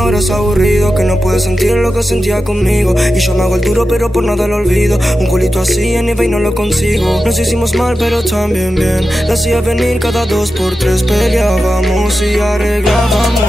ahora es aburrido Que no puede sentir lo que sentía conmigo. Y yo me hago el duro pero por nada lo olvido. Un culito así en eBay no lo consigo. Nos hicimos mal pero también bien. La hacía venir cada dos por tres Peleábamos y arreglábamos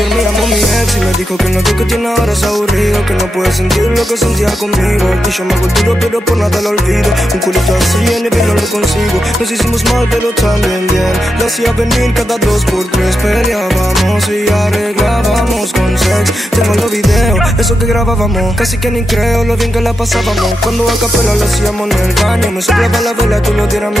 Ayer me llamó mi ex y me dijo que el novio que tiene ahora es aburrido Que no puede sentir lo que sentía conmigo. Y yo me hago el pero por nada lo olvido. Un culito así en eBay no lo consigo. Nos hicimos mal pero también bien. La hacía venir cada dos por tres. Peleábamos y arreglábamos con sex. Tengo los videos, eso que grabábamos. Casi que ni creo lo bien que la pasábamos. Cuando a capela lo hacíamos en el baño. Me soplaba la vela, tú lo dieras mi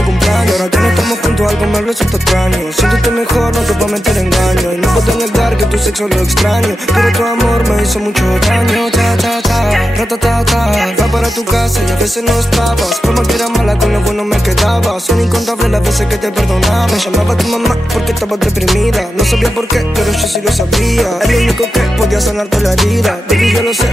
cumpleaños. Ahora que no estamos juntos algo me resulta extraño. Siéntete mejor, no te voy a meter engaño. Y no puedo negar que tu sexo extraño Pero tu amor me hizo mucho daño. Ta ta ta, ta ta ta ta. Va para tu casa y a veces no estabas. Más que era mala con lo bueno me quedaba. Son incontables las veces que te perdonaba. Me llamaba tu mamá porque estaba deprimida. No sabía por qué, pero yo sí lo sabía. El único que podía sanarte la herida. Baby yo lo sé,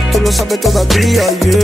tú lo sabes todavía. Yeah, yeah,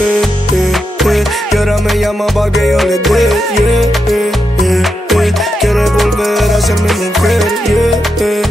eh, eh, eh. Y ahora me llama pa' que yo le dé. Yeah, eh, eh, eh. Quiere volver a ser mi mujer. Yeah, eh,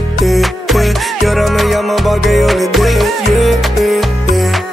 pa' que yo le dé Yeah, eh, eh.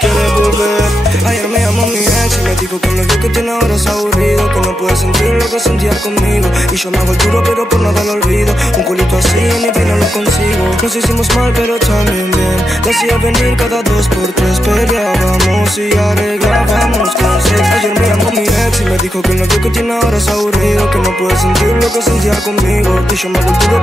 Quiere volver. Ayer me llamó mi ex y me dijo que el novio que tiene ahora es aburrido Que no puede sentir lo que sentía conmigo. Y yo me hago el duro pero por nada lo olvido. Un culito así mi no lo consigo. Nos hicimos mal pero también bien. Hacía venir cada dos por tres Peleábamos y arreglábamos con Ayer me llamó mi ex y me dijo que el novio que tiene ahora es aburrido Que no puede sentir lo que sentía conmigo. Y yo me hago el duro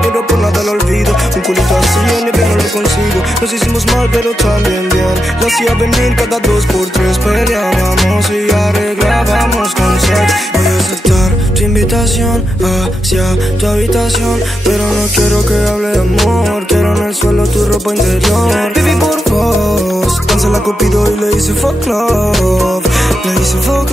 pero por nada lo olvido. Un culito así en consigo. Nos hicimos mal pero también bien. La hacía venir cada dos por tres Peleábamos y arreglábamos con sex Voy a aceptar tu invitación hacia tu habitación Pero no quiero que hable de amor. Quiero en el suelo tu ropa interior. Baby, por vos Cancela Cupido y le hice fuck love. Le hice fuck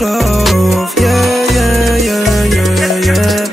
love. Yeah, yeah, yeah, yeah, yeah.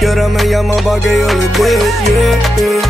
Y ahora me llama pa' que yo le dé. Yeah, eh,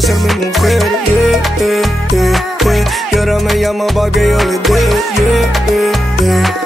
ser mi mujer Yeah, eh, eh. Y ahora me llama pa' que yo le dé Yeah.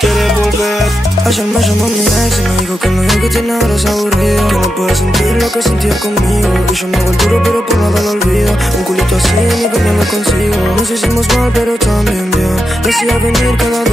Quiere volver. Ayer me llamó mi ex y me dijo que el novio que tiene ahora es aburrido Que no puede sentir lo que sentía conmigo. Y yo me hago duro pero por nada lo olvido. Un culito así ni que no lo consigo. Nos hicimos mal pero también bien. Decía venir cada